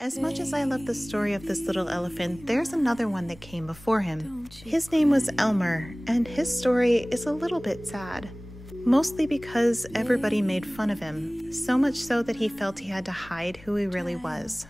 As much as I love the story of this little elephant, there's another one that came before him. His name was Elmer, and his story is a little bit sad. Mostly because everybody made fun of him, so much so that he felt he had to hide who he really was.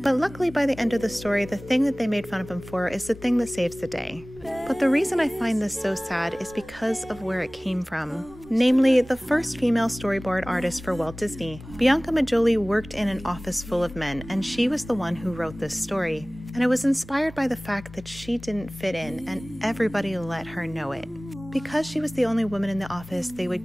But luckily, by the end of the story, the thing that they made fun of him for is the thing that saves the day. But the reason I find this so sad is because of where it came from. Namely, the first female storyboard artist for Walt Disney. Bianca Majolie worked in an office full of men, and she was the one who wrote this story. And I was inspired by the fact that she didn't fit in, and everybody let her know it. Because she was the only woman in the office, they would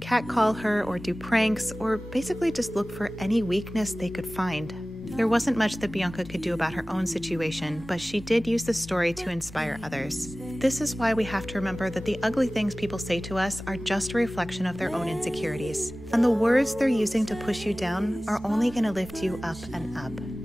catcall her or do pranks or basically just look for any weakness they could find. There wasn't much that Bianca could do about her own situation, but she did use the story to inspire others. This is why we have to remember that the ugly things people say to us are just a reflection of their own insecurities. And the words they're using to push you down are only going to lift you up and up.